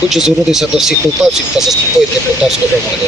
Хочу звернутися до всіх полтавців та заспокоїти полтавську громаду.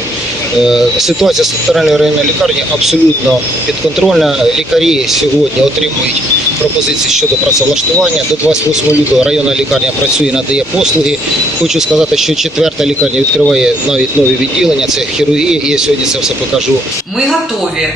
Е, Ситуація з центральної районної лікарні абсолютно підконтрольна. Лікарі сьогодні отримують пропозиції щодо працевлаштування. До 28 лютого районна лікарня працює, надає послуги. Хочу сказати, що четверта лікарня відкриває навіть нові відділення. Це хірургія. І я сьогодні це все покажу. Ми готові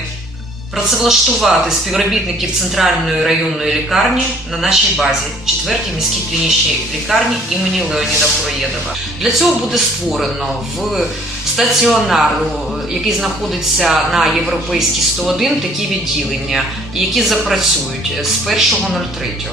працевлаштувати співробітників центральної районної лікарні на нашій базі, четвертій міській клінічній лікарні імені Леоніда Куроєдова. Для цього буде створено в стаціонару, який знаходиться на європейській 101, такі відділення, які запрацюють з 1.03.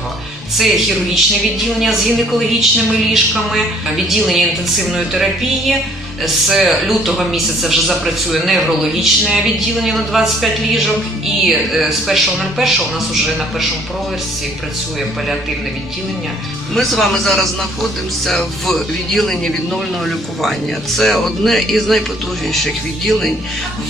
Це хірургічне відділення з гінекологічними ліжками, відділення інтенсивної терапії. З лютого місяця вже запрацює неврологічне відділення на 25 ліжок, і е, з 1.01 у нас вже на першому поверсі працює паліативне відділення. Ми з вами зараз знаходимося в відділенні відновленого лікування. Це одне із найпотужніших відділень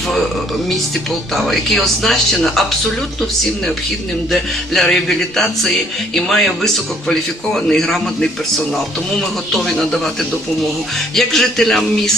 в е, місті Полтава, яке оснащено абсолютно всім необхідним для реабілітації і має висококваліфікований грамотний персонал. Тому ми готові надавати допомогу як жителям міста,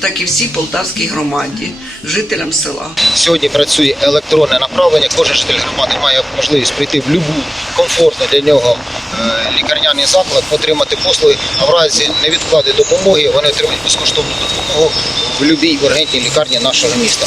так і всій полтавській громаді, жителям села. Сьогодні працює електронне направлення. Кожен житель громади має можливість прийти в будь-яку комфортну для нього е, лікарняний заклад, отримати послуги. А в разі невідкладної допомоги вони отримують безкоштовну допомогу в будь-якій ургентній лікарні нашого міста.